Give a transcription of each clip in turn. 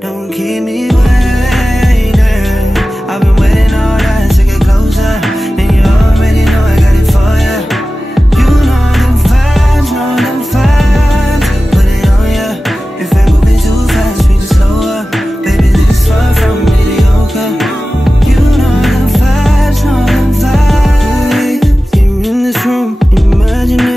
Don't keep me waiting.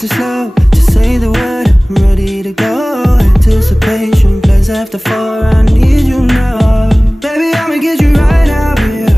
too slow Just say the word, I'm ready to go. Anticipation plays after four. I need you now. Baby, I'ma get you right out here.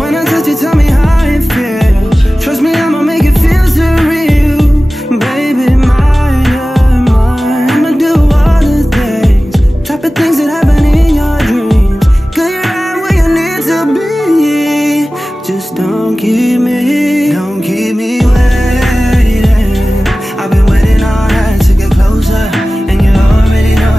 When I touch you, tell me how it feels. Trust me, I'ma make it feel surreal Baby, mine, yeah, mine. I'ma do all the things Type of things that happen in your dreams. Girl, you're right where you need to be. Just don't keep me Don't keep me